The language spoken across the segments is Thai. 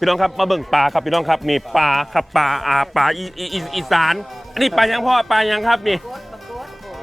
พี่น้องครับมาเบิ่งปลาครับพี่น้องครับนี่ปลาครับปลาอาปลาอีอีอีอีสาน อันนี้ปลายังพ่อปลายังครับนี่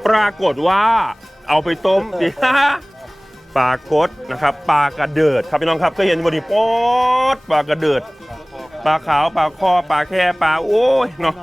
ปรากฏว่าเอาไปต้มดิปลากดนะครับปลากระเดิดครับพี่น้องครับเคยเห็นบนนี้ป๊อดปลากระเดิดปลาขาวปลาคอปลาแค่ปลาโอ้ยเนาะ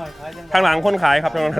ทางหลังคนขายครับทางหลัง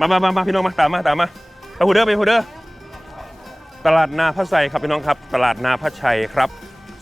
มามามามาพี่น้องมาตามมาตามมาไปหูเด้อไปหูเด้อตลาดนาพระไซครับพี่น้องครับ ตลาดนาพระชัยครับ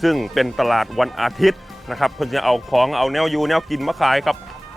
ซึ่งเป็นตลาดวันอาทิตย์นะครับเพิ่นจะเอาของเอาแนวอยูแนวกินมาขายครับ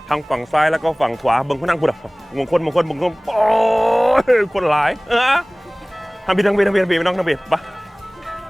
ทางฝั่งซ้ายแล้วก็ฝั่งขวาเบิ่งเขานั่งพูดอะบางคนบางคนบางคนโอ้ยคนหลายเออทำพี่ทั้งพี่ทั้งพี่ทั้งพี่ไม่ต้องทั้งพี่ปะ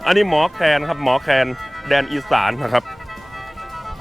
อันนี้หมอแคนครับหมอแคนแดนอีสานนะครับ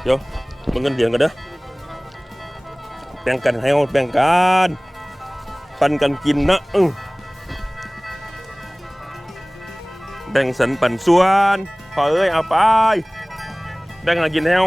เดี๋ยวเบ่งกันเดียงกันเด้อแบ่งกันให้เอาแบ่งกันปันกันกินนะอแบ่งสันปันส่วน พอเอ้ยเอาไปแบ่งกันกินแฮว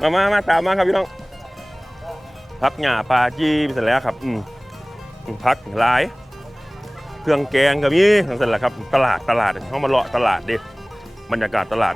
มามามาตามมาครับพี่น้องพักหญ้าปลาจีเสร็จแล้วครับ อืมพักหลาย เครื่องแกงก็มีทั้งเสร็จแล้วครับ ตลาดตลาดเขามาเลาะตลาดดิบรรยากาศตลาด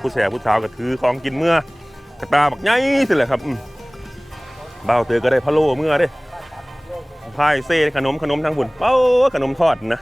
ผู้แสบผู้สาวก็ถือของกินเมื่อกระตาบักใหญ่เสร็จแล้วครับอืมบ่าเตอก็ได้พะโล้เมื่อเด้พายเซ่ขนมขนมทางบุญเป้าขนมทอดนะ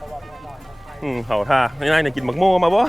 อืมเขาท่าไม่ได้เนี่ยกินบักโม่มาบ่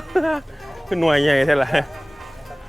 ขึ้นหน่วยใหญ่ใช่าไหม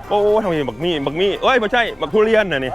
โอ้ทำไมบักมี่บักมี่เอ้ยไม่ใช่บักทุเรียนน่ะนี่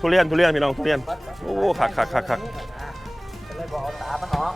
ทุเรียนทุเรียนพี่น้องทุเรียนโอ้ขักขักขักขักเลยบอกเอาตามันออก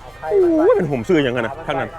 เอาไข่โอ้ยเป็นผมซื้ออย่างนั้นนะข้างนั้น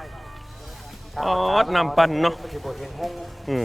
อ๋อนำปันเนาะอืม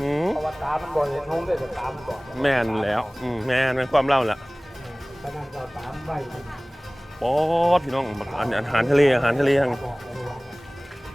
อืมตามันบ่เห็นหงได้แต่ตามันก่อนแม่นแล้วอืมแม่นเป็นความเล่าละเพรามันเราตามไว้ ป๊อดพี่น้องบักอันอาหารทะเลอาหารทะเลทางบอกเลยว่า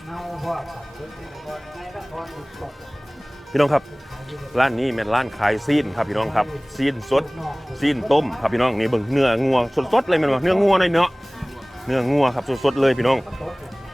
เน่าเพราะว่าสัตว์เยอะที่ก่อนในนครอุดรพี่น้องครับร้านนี้เป็นร้านขายซีนครับพี่น้องครับซีนสดซีนต้มครับพี่น้องนี่เบิ่งเนื้องัวสดๆเลยแมันบ่เนื้องัวในเนาะเนื้องัวครับสดๆเลยพี่น้อง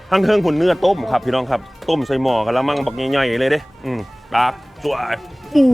ทั้งเทิงผุนเนื้อต้มครับพี่น้องครับ ต้มใส่หม้อกันแล้วมั่งบักใหญ่ๆเลยเด้อืมตากสวยอู้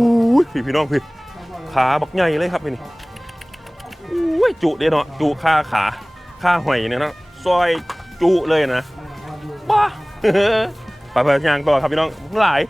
ยพี่พี่น้องพี่ขาบักใหญ่เลยครับพี่นี่อู้ยจุเด้เนาะจุค่าขา ค่าหอยเนี่ยเนาะซอยจุเลยนะบ้าไปไปยางต่อครับพี่น้องหลาย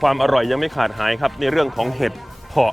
ความอร่อยยังไม่ขาดหายครับในเรื่องของเห็ดเพาะ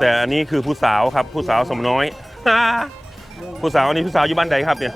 แต่อันนี้คือผู้สาวครับผู้สาวสมน้อยผู้สาวอันนี้ผู้สาวอยู่บ้านใดครับเนี่ย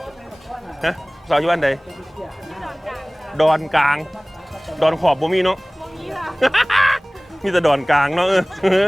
ฮะผู้สาวอยู่บ้านใดดอนกลาง ดอนขอบบ่มีเนาะมีแต่ดอนกลางเนาะเอ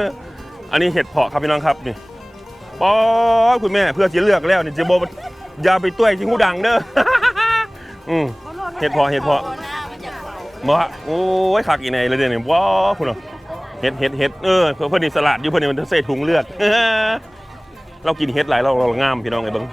ออันนี้เห็ดเพาะครับพี่น้องครับนี่ ป๊อคุณแม่เพื่อจะเลือกแล้วนี่จะบอกว่าอย่าไปต้วยจิงหูดังเด้อ อืมเห็ดพาะเห็ดพาะบ่ฮะโอ้ยคักอีไหนเลยเดี๋ยวนี้ว้าคุณเอาเฮ็ดเฮ็ดเฮ็ดเออเพื่อนนี่สลัดอยู่เพื่อนนี่มันใส่ถุงเลือดเรากินเฮ็ดหลายเราเรางามพี่น้องไอ้เบิ้ง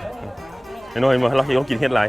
ไอ้น้อยมาเราเรากินเฮ็ดหลาย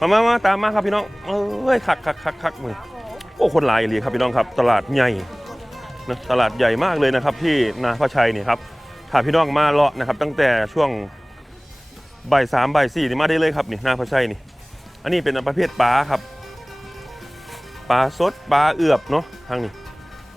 มามามาตามมาครับพี่น้องเอ้ยคักคักคักคักมือโอ้คนหลายเลยครับพี่น้องครับ ตลาดใหญ่นะตลาดใหญ่มากเลยนะครับ ที่นาพระชัยนี่ครับ ถ้าพี่น้องมาเลาะนะครับ ตั้งแต่ช่วงบ่ายสามบ่ายสี่นี่มาได้เลยครับนี่หน้าพระชัยนี่ อันนี้เป็นประเภทปลาครับปลาสดปลาเอือบเนาะทางนี้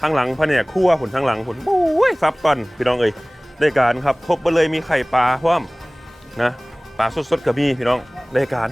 ทางหลังแผนกคั่วผลทางหลังผลโอ้ยซับก่อนพี่น้องเอ้ยได้การครับครบไปเลยมีไข่ปลาพร้อมนะปลาสดๆกับมีพี่น้องได้การ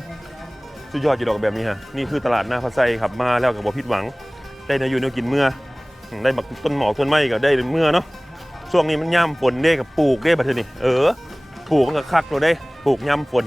สุดยอดอยู่ดอกแบบนี้ฮะนี่คือตลาดหน้าพระไซครับมาแล้วกับบ่ผิดหวัง ได้เนออยู่เนอกินเมื่อ ได้บักต้นหมอกต้นไม้ก็ได้เมื่อเนาะ ช่วงนี้มันย่ำฝนเด้กับปลูกเด้บัดเทอนี่เออปลูกมันก็คักเราได้ปลูกย่ำฝน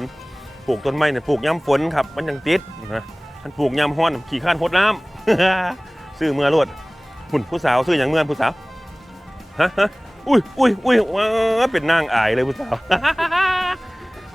ปลูกต้นไม้เนี่ยปลูกย่ำฝนครับ มันยังติดนะท่านปลูกย่ำฮ้อนขี่ข้านพดน้ำซื้อเมื่อรวดหุ่นผู้สาวซื้ออย่างเมื่อผู้สาวฮะอุ้ยอุ้ยอุ้ยว้าเป็นนางอายเลยผู้สาว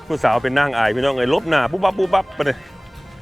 ผู้สาวเป็นนางอายพี่น้องเอ้ยลบหน้าปุ๊บปั๊บปุ๊บปั๊บไปเลย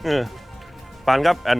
เออปานครับอัน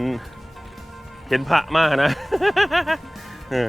เห็นพระมากนะเออ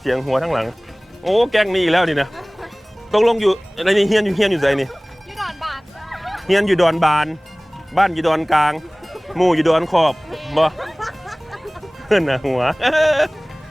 เสียงหัวทั้งหลัง อ้แกล้งนี่อีกแล้วนี่นะตกลงอยู่อะไรนี่เฮียนอยู่เฮียนอยู่ใจนี่ยูดอนบาทเฮียนอยู่ดอนบาน บ้านอยู่ดอนกลางหมู่อยู่ดอนขอบบ่เพื่อนนะหัว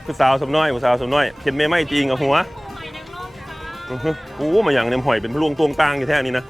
ผู้สาวสมน้อยผู้สาวสมน้อยเห็นแม่ไม่จริงกับหัวหอยนางรมจ้าอื้อหือโอ้มาอย่างเนี่ยหอยเป็นพลวงตวงตางอยู่แท่นี้นะ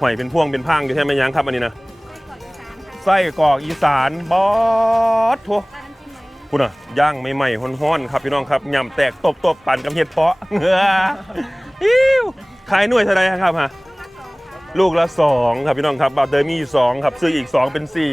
หอยเป็นพวงเป็นพางอยู่แท่ไม่ยังครับอันนี้นะไส้กรอกอีสานบอสทัว คุณอะย่างใหม่ๆฮ้อนๆครับพี่น้องครับยำแตกตบตบๆปั่นกับเห็ดเพาะอิ้วขายหน่วยเท่าไรครับฮะลูกละสองครับพี่น้องครับบาเตอร์มีอยู่สองครับซื้ออีกสองเป็นสี่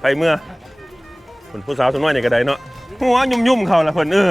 ไปเมื่อคนผู้สาวสน้อยเนี่ยก็ได้เนาะหัวยุ่มๆเขาละเพิ่นเออ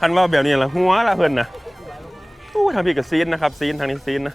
ทันว่าแบบนี้ละหัวละเพิ่นนะอู้ทางพี่กับซีนนะครับซีนทางนี้ซีนนะ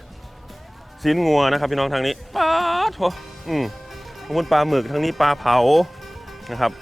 ซีนงัวนะครับพี่น้องทางนี้ปลาโถอืมคุณปลาหมึกทางนี้ปลาเผานะครับ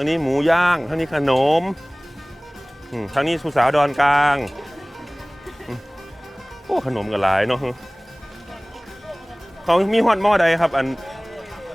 ทางนี้หมูย่างทางนี้ขนมอืมทางนี้สุสาวดอนกลางโอ้ขนมกันหลายเนาะเขามีฮอดหม้อใดครับ อัน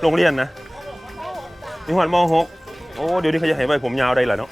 โรงเรียนนะมีฮอดหม้อหกโอ้เดี๋ยวนี้เขาจะให้ไว้ผมยาวได้เหรอเนาะ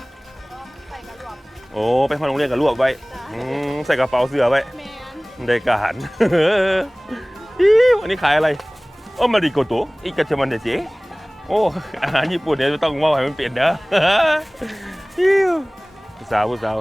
ใส่กระหลวกโอ้ไปฮอดโรงเรียนกับลวกไว้อืมใส่กระเป๋าเสื้อไว้แมนได้การอิ๊วอันนี้ขายอะไรโอ้มาดิโกโตะอิกาเชมันเดเจ โอ้ อาหารญี่ปุ่นเนี่ยต้องว่าให้มันเปลี่ยนเด้ออิ๊วผู้สาวผู้สาว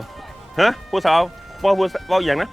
ฮะผู้สาวว่าผู้สาวว่าอย่างนะ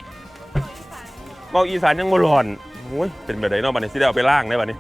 เว้าอีสานยังบ่หลอนโอ้ยเป็นแบบไหนเนาะบัดนี้สิได้เอาไปล่างได้บัดนี้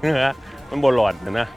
มันบ่หลอนนะนะ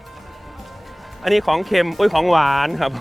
อันนี้ของเค็มโอ้ยของหวานครับ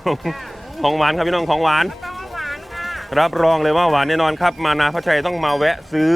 ของหวานครับพี่น้องของหวานต้องหวานค่ะรับรองเลยว่าหวานแน่นอนครับ มานาพระชัยต้องมาแวะซื้อ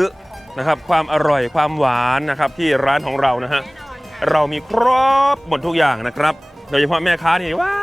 นะครับ ความอร่อยความหวานนะครับที่ร้านของเรานะฮะแน่นอนค่ะ เรามีครบหมดทุกอย่างนะครับ โดยเฉพาะแม่ค้านี่หวา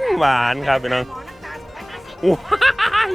นหวานครับพี่น้องหมอน้ำตาลร้อยห้าสิบว้าย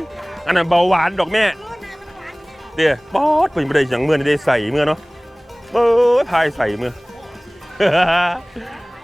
อันนั้นเบาหวานดอกแม่รุ่นนะมันหวานเดี๋ยวป๊อดเป็นไม่ได้อย่างเมื่อนี่ได้ใส่เมื่อเนาะเบ้ยพายใส่เมื่อ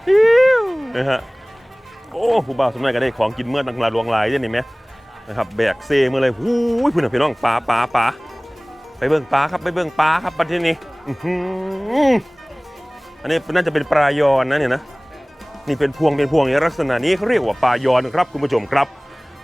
อิ๊วนะฮะโอ้ผู้บ่าวสมัยก็ได้ของกินเมื่อต่างหลายลวงหลายได้นี่ไหมนะครับแบกเซเมื่อเลยหูยพี่น้องพี่น้องปลาปลาปลาไปเบิ่งปลาครับไปเบิ่งปลาครับประเทศนี้ อื้อหืออันนี้น่าจะเป็นปลายอนนะเนี่ยนะนี่เป็นพวงเป็นพวงในลักษณะนี้เขาเรียกว่าปลายอนครับคุณผู้ชมครับ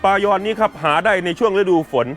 ปลายอนนี้ครับหาได้ในช่วงฤดูฝน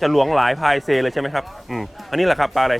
จะหลวงหลายพายเซเลยใช่ไหมครับอืมอันนี้แหละครับปลาอะไร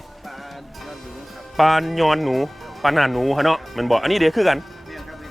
ปลายอนหนูปลาหนาหนูฮะเนาะมันบอกอันนี้เดี๋ยวคือกัน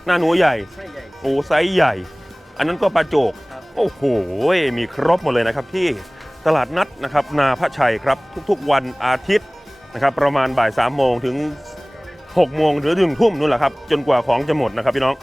หน้าหนูใหญ่ใช่ใหญ่โอ้ไซส์ใหญ่ อันนั้นก็ปลาโจกครับโอ้โหมีครบหมดเลยนะครับที่ตลาดนัดนะครับนาพระชัยครับทุกๆวันอาทิตย์นะครับประมาณบ่าย3ามโมงถึง 6โมงหรือถึงทุ่มนู่นแหละครับ จนกว่าของจะหมดนะครับพี่น้อง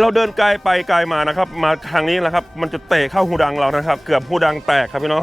เราเดินไกลไปไกลมานะครับ มาทางนี้แหละครับ มันจะเตะเข้าหูดังเรานะครับ เกือบหูดังแตกครับพี่น้อง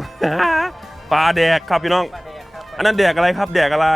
ปลาแดกครับพี่น้องปลาแดกครับอันนั้นแดกอะไรครับ แดกอะไร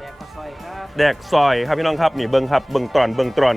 แดกปลาซอยครับแดกซอยครับพี่น้องครับนี่เบิงครับเบิงตรอนเบิงตรอน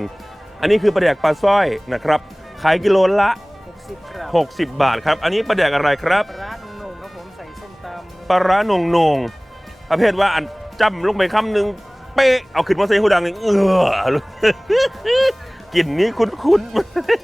อันนี้คือปลาแดกปลาสร้อยนะครับ ขายกิโลละ 60กรัม60บาทครับ อันนี้ปลาแดกอะไรครับปลาร้าหนุ่มๆครับผมใส่ส้มตำปลาร้าหนงนงประเภทว่าอันจ้ำลงไปคำหนึ่ง เป๊ะเอาขึ้นมาใส่หูดังหนึ่งเออกลิ่นนี้คุ้น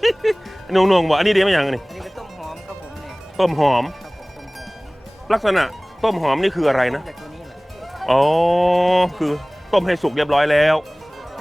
ๆนงนงบอกอันนี้ดีไหมอย่างนี้อันนี้เป็นต้มหอมครับผมเนี่ยต้มหอม ครับผมต้มหอมลักษณะต้มหอมนี่คืออะไรนะจากตัวนี้แหละอ๋อคือต้มให้สุกเรียบร้อยแล้ว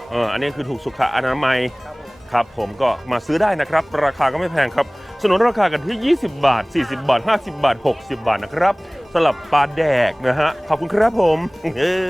เอออันนี้คือถูกสุขอนามัยครับผมครับผมก็มาซื้อได้นะครับ ราคาก็ไม่แพงครับสนุนราคากันที่ 20 บาท 40 บาท 50 บาท 60 บาทนะครับสำหรับปลาแดกนะฮะขอบคุณครับผมเออ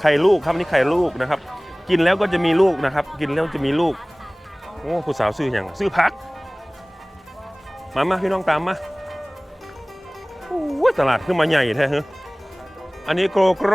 ไข่ลูกครับนี่ไข่ลูกนะครับ กินแล้วก็จะมีลูกนะครับ กินแล้วจะมีลูกโอ้ผู้สาวซื้ออย่างซื้อพัก มามาพี่น้องตามมาโอ้ยตลาดขึ้นมาใหญ่แท้เฮ้อันนี้โกโกร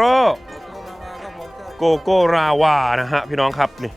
โกโกราวานะฮะพี่น้องครับนี่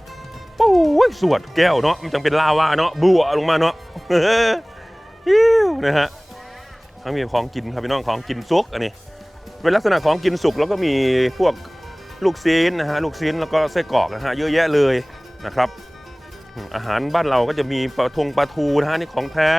โอ้ยสวดแก้วเนาะมันจังเป็นลาวาเนาะบัวลงมาเนาะฮิวนะฮะทั้งมีของกินครับพี่น้องของกินซุกอันนี้เป็นลักษณะของกินสุกแล้วก็มีพวก ลูกซีนนะฮะลูกซีนแล้วก็ไส้กรอกนะฮะเยอะแยะเลยนะครับอืมอาหารบ้านเราก็จะมีปลาทงปลาทูนะฮะนี่ของแท้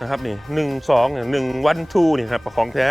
นะครับนี่หนึ่งสองเนี่ยหนึ่งวันทูนี่ครับของแท้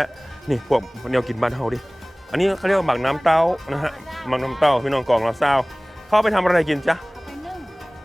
นี่พวกแนวกินบ้านเฮาดิอันนี้เขาเรียกว่าหมักน้ำเต้านะฮะหมักน้ำเต้าพี่น้องกองเราเศร้าเขาเอาไปทำอะไรกินจ๊ะเอาไปนึ่ง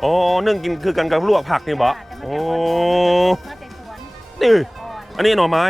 อ๋อนึ่งกินคือกันกับลวกผักนี่บ่แต่มันโอ้จะอ่อนมาแต่สวนนี่อ่อนอันนี้หน่อไม้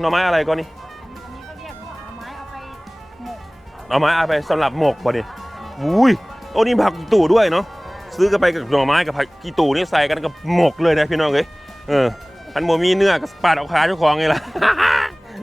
หน่อไม้หน่อไม้อะไรก่อน กหน่อไม้เอาไปสำหรับหมกบ่นี่อุ้ยโอ้นี่ผักกีตู่ด้วยเนาะซื้อกันไปกับหน่อไม้กับผักกีตู่นี่ใส่กันกับหมกเลยนะพี่น้องเอ้ยเอออันโมมีเนื้อกับปาดเอาขาเจ้าของไงล่ะ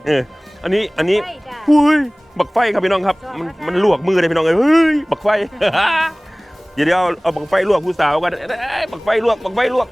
เอออันนี้อันนี้ใช่จ้ะหุ้ยบักไฟครับพี่น้องครับ มันมันลวกมือเลยพี่น้องเอ้ยเฮ้ยบักไฟเดี๋ยวเดี๋ยวเอาเอาบักไฟลวกผู้สาวกันเอ้ยบักไฟลวกบักไฟลวก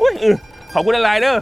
อุ้ยเออขอบคุณหลายๆเด้อ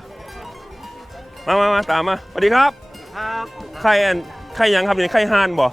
มามามาตามมาสวัสดีครับ ครับไข่อัน ไข่หยังครับนี่ไข่ห่านบ่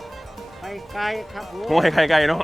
ไข่ไก่ครับผมโอ้ยไข่ไก่เนาะ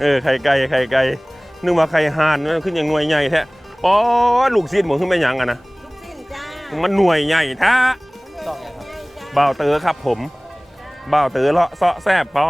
เออไข่ไก่ไข่ไก่นึกว่าไข่ห่านมันขึ้นอย่างหน่วยใหญ่แท้อ๋อลูกซีนหมูขึ้นไปหยังอะนะลูกสิ้นจ้ามันหน่วยใหญ่แท้ต้องไงครับบ่าวเตอครับผมบ่าวเต๋อเลาะเซาะแซบปอ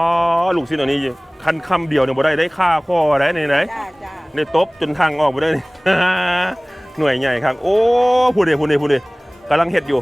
ลูกชิ้นอันนี้คันคำเดียวเนี่ยบ่ได้ได้ค่าข้อได้ไหนไหนจ้าจ้าได้ตบจนทางออกบ่ได้นี่ หน่วยใหญ่ครับ โอ้พูดเดพูดเดพูดเดกำลังเฮ็ดอยู่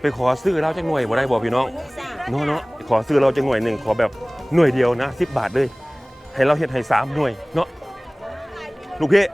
ไปขอซื้อเราจักหน่วยบ่ได้บ่พี่น้องนี่จ้าเนาะเนาะขอซื้อเราจักหน่วยหนึ่งขอแบบหน่วยเดียวนะ10บาทเลย ให้เราเฮ็ดให้สามหน่วยเนาะลูกพี่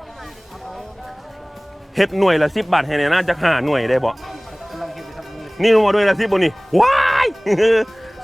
เฮ็ดหน่วยละ10บาทให้เนี่ยน่าจะห้าหน่วยได้บ่กำลังเห็นไปทำมือนี่ลงมาด้วยละ10บ่นี่ว้าย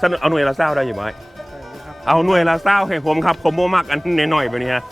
สนุกเอาหน่วยละเศร้าได้อยู่ไหมใส่ดูครับเอาหน่วยละเศร้าให้ผมครับผมโมมักอันน้อยๆไปนี่ฮะ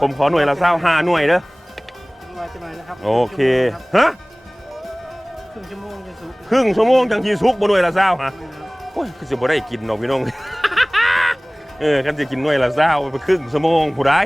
ผมขอหน่วยละเศร้าห้าหน่วยเด้อมาจะมานะครับโอเคฮะ ครึ่งชั่วโมงจะสุกครึ่งชั่วโมงจังทีซุกบนหน่วยละเศร้าฮะโอ้ยคือสิบ่ได้กินดอกพี่น้องเออกันจะกินหน่วยละเศร้าไปครึ่งชั่วโมงผู้ได้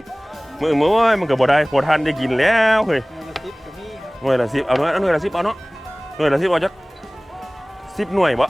มือมือโอ้ยมันก็บ่ได้พอทันได้กินแล้วเฮ้ยงานละสิบกับนี่ครับหน่วยละสิบเอาหน่วยเอาหน่วยละสิบเอาเนาะหน่วยละสิบเอาจักสิบหน่วยบ่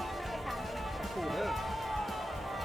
ถูกเด้อ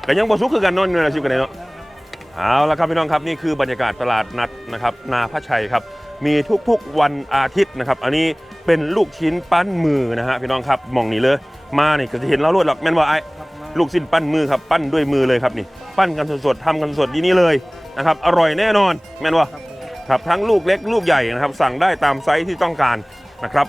ก็ยังบ่ซุกคือกันเนาะหน่วยละสิบกันเนาะนะครับเอาละครับพี่น้องครับนี่คือบรรยากาศตลาดนัดนะครับนาพระชัยครับ มีทุกๆวันอาทิตย์นะครับ อันนี้เป็นลูกชิ้นปั้นมือนะฮะพี่น้องครับมองนี่เลย มานี่ก็จะเห็นเราลวดหรอกแม่นว่าไอ้ครับมาลูกชิ้นปั้นมือครับปั้นด้วยมือเลยครับนี่ ปั้นกันสดๆทำกันสดที่นี่เลยนะครับอร่อยแน่นอนแม่นว่าครับผมครับทั้งลูกเล็กลูกใหญ่นะครับ สั่งได้ตามไซส์ที่ต้องการนะครับ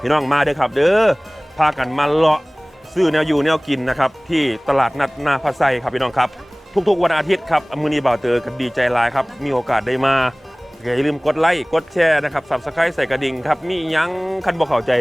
พี่น้องมาเด้อครับ เด้อพากันมาเลาะซื้อแนวอยู่แนวกินนะครับที่ตลาดนัดนาพระไซครับพี่น้องครับ ทุกๆ วันอาทิตย์ครับมือนีบ่าวเตอกันดีใจหลายครับมีโอกาสได้มา อย่าลืมกดไลค์กดแชร์นะครับสับสไครต์ใส่กระดิ่งครับ มียังคันบอกเข้าใจ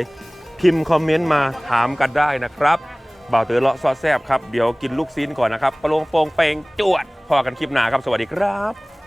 พิมพ์คอมเมนต์มาถามกันได้นะครับบ่าวเตอเลาะซอสแซบครับ เดี๋ยวกินลูกซีนก่อนนะครับปลงโปงเปงจวดพอกันคลิปหนาครับสวัสดีครับ